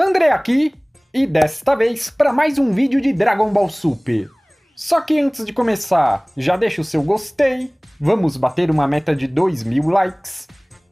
André aqui, e desta vez para mais um vídeo de Dragon Ball Super. Só que antes de começar, já deixa o seu gostei, vamos bater uma meta de 2 mil likes.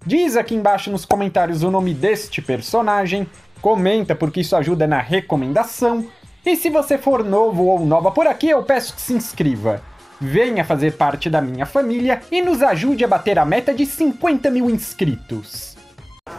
Diz aqui embaixo nos comentários o nome deste personagem, comenta porque isso ajuda na recomendação, e se você for novo ou nova por aqui, eu peço que se inscreva. Venha fazer parte da minha família e nos ajude a bater a meta de 50 mil inscritos.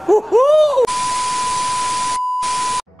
Uhul!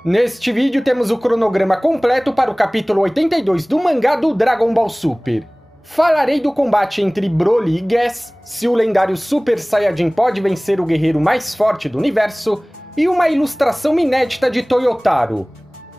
Neste vídeo temos o cronograma completo para o capítulo 82 do mangá do Dragon Ball Super. Falarei do combate entre Broly e Gas, se o lendário Super Saiyajin pode vencer o guerreiro mais forte do universo, e uma ilustração inédita de Toyotaro.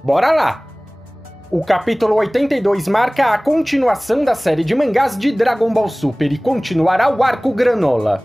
Bora lá! O capítulo 82 marca a continuação da série de mangás de Dragon Ball Super e continuará o arco Granola.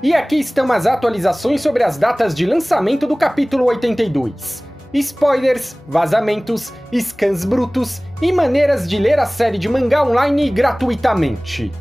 E aqui estão as atualizações sobre as datas de lançamento do capítulo 82 spoilers, vazamentos, scans brutos e maneiras de ler a série de mangá online gratuitamente.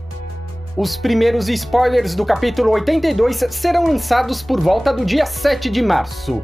Os primeiros spoilers do capítulo 82 serão lançados por volta do dia 7 de março.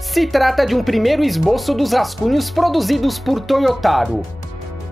Se trata de um primeiro esboço dos rascunhos produzidos por Toyotaro,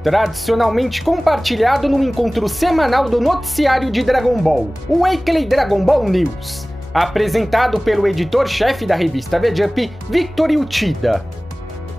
tradicionalmente compartilhado no encontro semanal do noticiário de Dragon Ball, o Weekly Dragon Ball News apresentado pelo editor-chefe da revista VJump, Victor Uchida.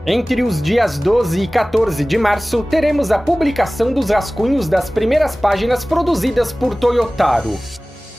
Entre os dias 12 e 14 de março, teremos a publicação dos rascunhos das primeiras páginas produzidas por Toyotaro.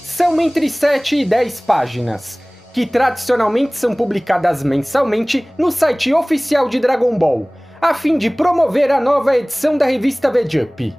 São entre 7 e 10 páginas, que tradicionalmente são publicadas mensalmente no site oficial de Dragon Ball, a fim de promover a nova edição da revista VJump.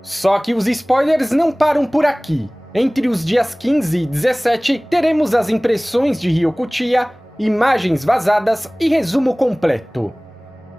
Só que os spoilers não param por aqui. Entre os dias 15 e 17, teremos as impressões de Ryokutia, imagens vazadas e resumo completo.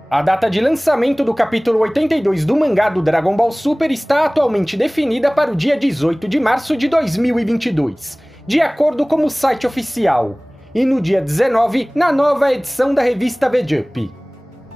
A data de lançamento do capítulo 82 do mangá do Dragon Ball Super está atualmente definida para o dia 18 de março de 2022, de acordo com o site oficial, e no dia 19 na nova edição da revista V-Jump.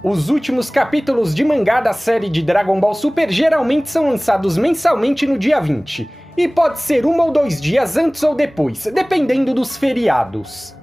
Os últimos capítulos de mangá da série de Dragon Ball Super geralmente são lançados mensalmente no dia 20, e pode ser um ou dois dias antes ou depois, dependendo dos feriados.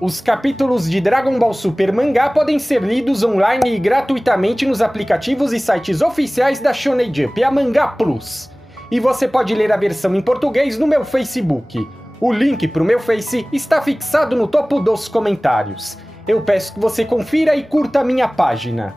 Os capítulos de Dragon Ball Super Mangá podem ser lidos online e gratuitamente nos aplicativos e sites oficiais da Shonen Jump, a Mangá Plus. E você pode ler a versão em português no meu Facebook. O link para o meu Face está fixado no topo dos comentários. Eu peço que você confira e curta a minha página.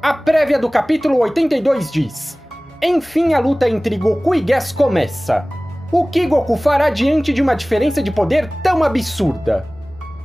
A prévia do capítulo 82 diz: enfim, a luta entre Goku e Gas começa. O que Goku fará diante de uma diferença de poder tão absurda?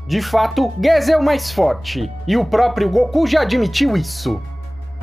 De fato, Gas é o mais forte, e o próprio Goku já admitiu isso.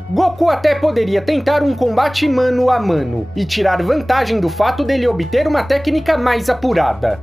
Goku até poderia tentar um combate mano a mano e tirar vantagem do fato dele obter uma técnica mais apurada.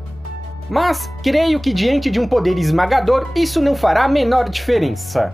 Mas creio que diante de um poder esmagador, isso não fará a menor diferença.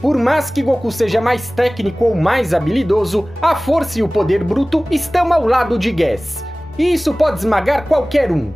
Por mais que Goku seja mais técnico ou mais habilidoso, a força e o poder bruto estão ao lado de Gas. E isso pode esmagar qualquer um.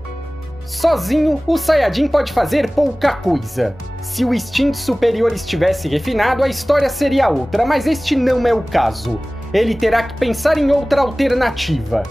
Sozinho, o Saiyajin pode fazer pouca coisa. Se o instinto superior estivesse refinado, a história seria outra, mas este não é o caso. Ele terá que pensar em outra alternativa.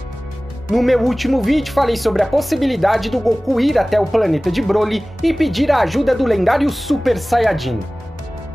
No meu último vídeo falei sobre a possibilidade do Goku ir até o planeta de Broly e pedir a ajuda do lendário Super Saiyajin.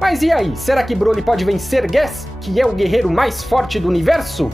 Mas e aí, será que Broly pode vencer Gas, que é o guerreiro mais forte do universo?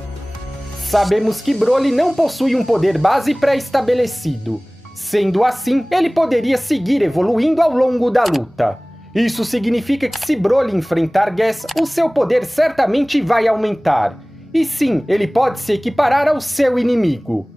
Sabemos que Broly não possui um poder base pré-estabelecido. Sendo assim, ele poderia seguir evoluindo ao longo da luta. Isso significa que se Broly enfrentar Gas, o seu poder certamente vai aumentar. E sim, ele pode se equiparar ao seu inimigo.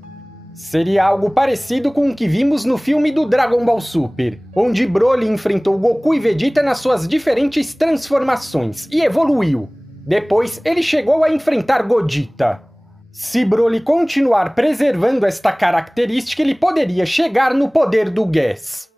Seria algo parecido com o que vimos no filme do Dragon Ball Super, onde Broly enfrentou Goku e Vegeta nas suas diferentes transformações e evoluiu. Depois, ele chegou a enfrentar Godita. Se Broly continuar preservando esta característica, ele poderia chegar no poder do Gas.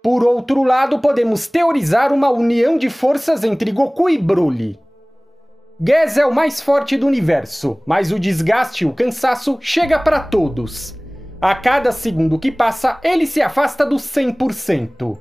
Por outro lado, podemos teorizar uma união de forças entre Goku e Broly. Gas é o mais forte do universo, mas o desgaste e o cansaço chega para todos. A cada segundo que passa, ele se afasta do 100%.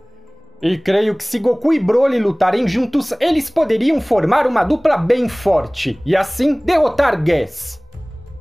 E creio que se Goku e Broly lutarem juntos, eles poderiam formar uma dupla bem forte e assim derrotar Gas.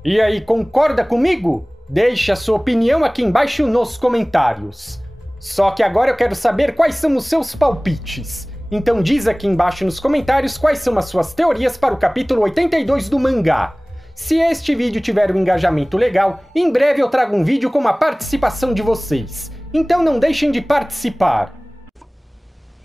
E aí, concorda comigo? Deixe a sua opinião aqui embaixo nos comentários. Só que agora eu quero saber quais são os seus palpites. Então diz aqui embaixo nos comentários quais são as suas teorias para o capítulo 82 do mangá. Se este vídeo tiver um engajamento legal, em breve eu trago um vídeo com a participação de vocês. Então não deixem de participar.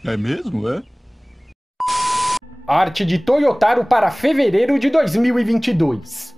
É mesmo, é? Arte de Toyotaro para fevereiro de 2022.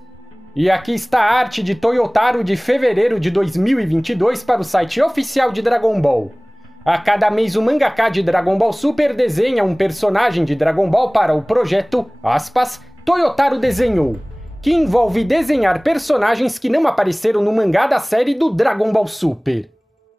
E aqui está a arte de Toyotaro de fevereiro de 2022 para o site oficial de Dragon Ball. A cada mês o mangaka de Dragon Ball Super desenha um personagem de Dragon Ball para o projeto, aspas, Toyotaro desenhou, que envolve desenhar personagens que não apareceram no mangá da série do Dragon Ball Super.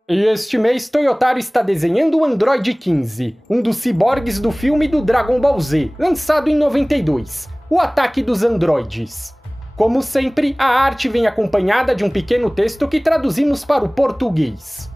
E este mês Toyotaro está desenhando o Android 15, um dos ciborgues do filme do Dragon Ball Z, lançado em 92, O Ataque dos Androides. Como sempre, a arte vem acompanhada de um pequeno texto que traduzimos para o português.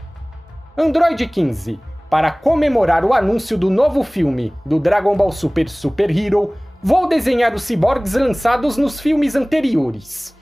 Android 15. Para comemorar o anúncio do novo filme do Dragon Ball Super Super Hero, vou desenhar os ciborgues lançados nos filmes anteriores.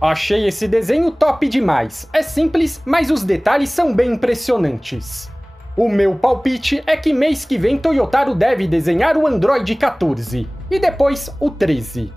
Achei esse desenho top demais. É simples, mas os detalhes são bem impressionantes. O meu palpite é que mês que vem Toyotaro deve desenhar o Android 14 e depois o 13.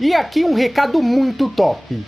E aqui um recado muito top.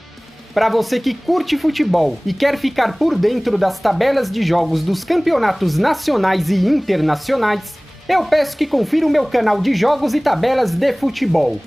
Para você que curte futebol e quer ficar por dentro das tabelas de jogos dos campeonatos nacionais e internacionais, eu peço que confira o meu canal de jogos e tabelas de futebol.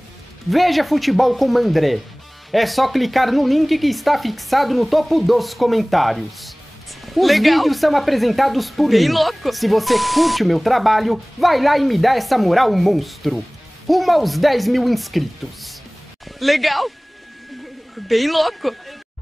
Veja Futebol com André. É só clicar no link que está fixado no topo dos comentários. Os Legal. vídeos são apresentados por Bem mim. louco. Se você curte o meu trabalho, vai lá e me dá essa moral monstro. Rumo aos 10 mil inscritos. Legal. Bem louco.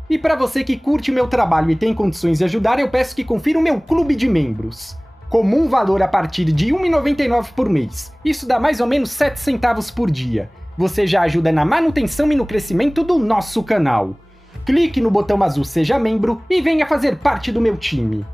E para você que curte meu trabalho e tem condições de ajudar, eu peço que confira o meu clube de membros. Comum valor a partir de R$ 1,99 por mês. Isso dá mais ou menos 7 centavos por dia. Você já ajuda na manutenção e no crescimento do nosso canal. Clique no botão azul Seja Membro e venha fazer parte do meu time.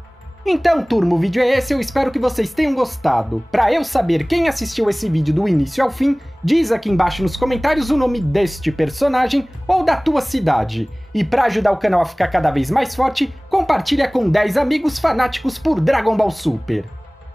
Então, turma, o vídeo é esse, eu espero que vocês tenham gostado. Para eu saber quem assistiu esse vídeo do início ao fim, diz aqui embaixo nos comentários o nome deste personagem ou da tua cidade. E para ajudar o canal a ficar cada vez mais forte, compartilha com 10 amigos fanáticos por Dragon Ball Super.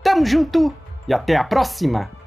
Tamo junto e até a próxima!